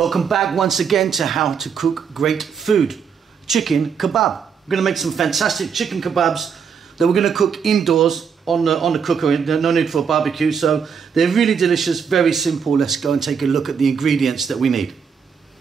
Welcome back once again to how to cook great food. Chicken kebab. We're gonna make some fantastic chicken kebabs that we're gonna cook indoors on the, on the cooker, no need for a barbecue. So they're really delicious, very simple. Let's go and take a look at the ingredients that we need.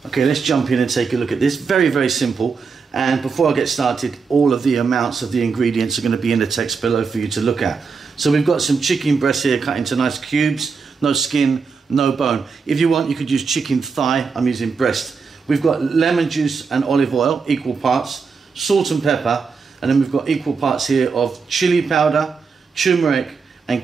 Okay, let's jump in and take a look at this. Very, very simple. And before I get started, all of the amounts of the ingredients are gonna be in the text below for you to look at. So we've got some chicken breast here cut into nice cubes, no skin, no bone. If you want, you could use chicken thigh. I'm using breast. We've got lemon juice and olive oil, equal parts, salt and pepper, and then we've got equal parts here of chili powder, turmeric and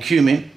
cumin,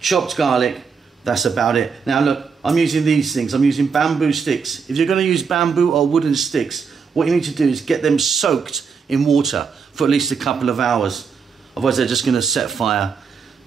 chopped garlic, that's about it. Now look, I'm using these things. I'm using bamboo sticks. If you're gonna use bamboo or wooden sticks, what you need to do is get them soaked in water for at least a couple of hours. Otherwise they're just gonna set fire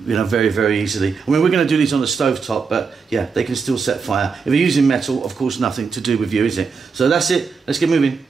you know, very, very easily. I mean, we're going to do these on the stove top, but yeah, they can still set fire. If you're using metal, of course, nothing to do with you, is it? So that's it. Let's get moving.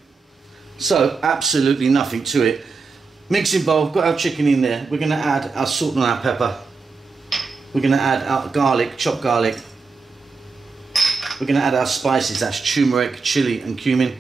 So, absolutely nothing to it. Mixing bowl, got our chicken in there. We're going to add our salt and our pepper. We're going to add our garlic, chopped garlic. We're going to add our spices, that's turmeric, chili and cumin.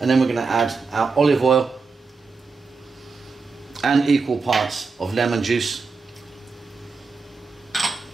And then we're going to add our olive oil and equal parts of lemon juice.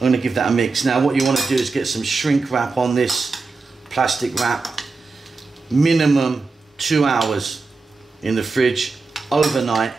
I'm to give that a mix. Now what you want to do is get some shrink wrap on this plastic wrap. Minimum two hours in the fridge. Overnight,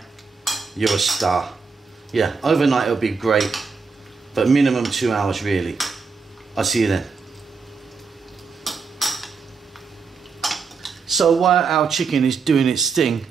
you're a star. Yeah, overnight it'll be great, but minimum two hours really. I'll see you then. So while our chicken is doing its thing,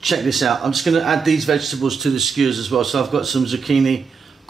check this out. I'm just to add these vegetables to the skewers as well. So I've got some zucchini,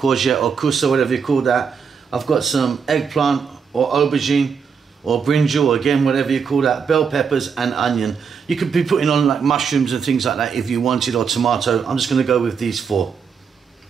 courgette or kusa, whatever you call that. I've got some eggplant or aubergine or brinjal, again, whatever you call that, bell peppers and onion. You could be putting on like mushrooms and things like that if you wanted or tomato. I'm just going to go with these four.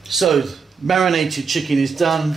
So marinated chicken is done.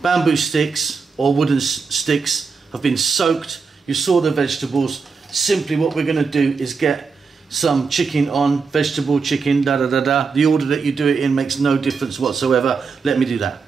Bamboo sticks or wooden sticks have been soaked. You saw the vegetables. Simply what we're going to do is get some chicken on, vegetable chicken, da da da da. The order that you do it in makes no difference whatsoever. Let me do that.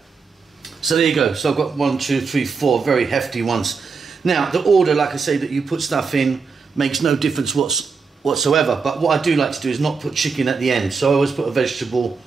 So there you go. So I've got one, two, three, four very hefty ones. Now, the order, like I say, that you put stuff in makes no difference what's, whatsoever. But what I do like to do is not put chicken at the end. So I always put a vegetable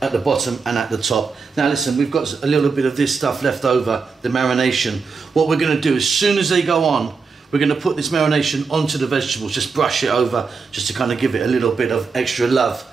at the bottom and at the top. Now listen, we've got a little bit of this stuff left over, the marination. What we're going to do, as soon as they go on, we're going to put this marination onto the vegetables, just brush it over, just to kind of give it a little bit of extra love.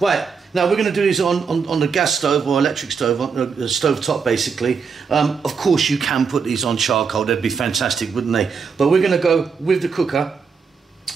Right, now we're going to do these on, on, on the gas stove or electric stove, on the stove top basically. Um, of course you can put these on charcoal, they'd be fantastic, wouldn't they? But we're going to go with the cooker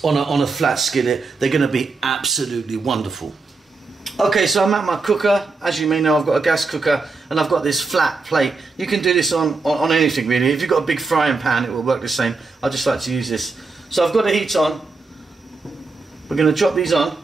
on a, on a flat skillet. They're going to be absolutely wonderful. Okay, so I'm at my cooker. As you may know, I've got a gas cooker and I've got this flat plate. You can do this on, on, on, anything really. If you've got a big frying pan, it will work the same. I just like to use this. So I've got the heat on. We're going to drop these on.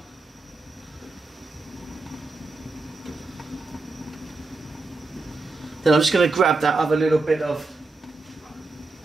Then I'm just going to grab that other little bit of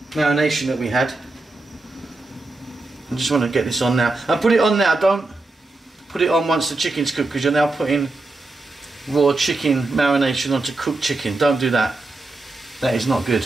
marination that we had. I just want to get this on now. And put it on now, don't put it on once the chicken's cooked because you're now putting raw chicken marination onto cooked chicken. Don't do that. That is not good.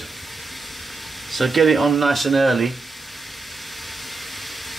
So get it on nice and early.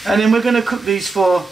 And then we're going to cook these for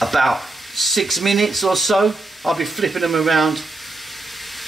about six minutes or so. I'll be flipping them around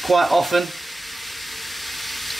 quite often.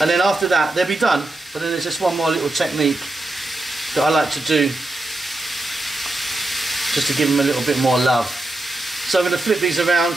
And then after that, they'll be done. But then there's just one more little technique that I like to do just to give them a little bit more love. So I'm going to flip these around,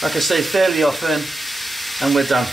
like I say, fairly often, and we're done.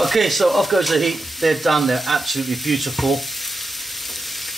Okay, so off goes the heat. They're done. They're absolutely beautiful.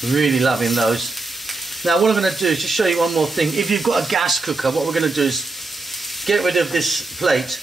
Really loving those. Now what I'm going to do is just show you one more thing. If you've got a gas cooker, what we're going to do is get rid of this plate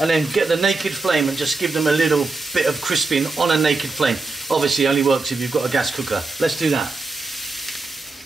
and then get the naked flame and just give them a little bit of crisping on a naked flame. Obviously only works if you've got a gas cooker. Let's do that.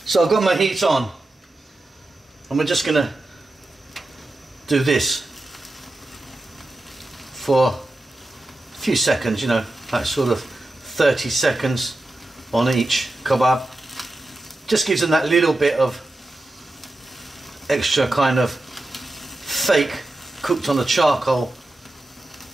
So I've got my heat on. And we're just gonna do this for few seconds, you know, like sort of 30 seconds on each kebab. Just gives them that little bit of extra kind of fake cooked on the charcoal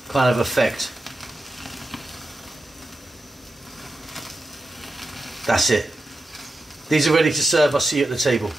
kind of effect. That's it. These are ready to serve. I'll see you at the table.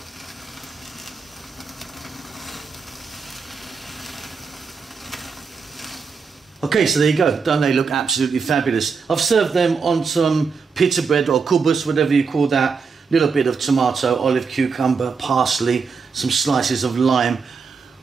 Okay, so there you go. Don't they look absolutely fabulous? I've served them on some pita bread or kubus, whatever you call that. Little bit of tomato, olive, cucumber, parsley, some slices of lime.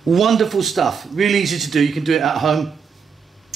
Wonderful stuff. Really easy to do. You can do it at home,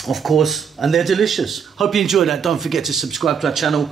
of course, and they're delicious. Hope you enjoyed that. Don't forget to subscribe to our channel.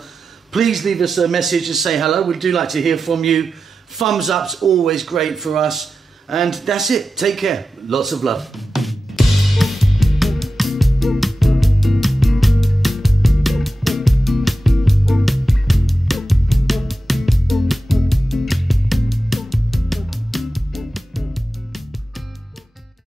Please leave us a message and say hello. We do like to hear from you. Thumbs up's always great for us. And that's it. Take care. Lots of love.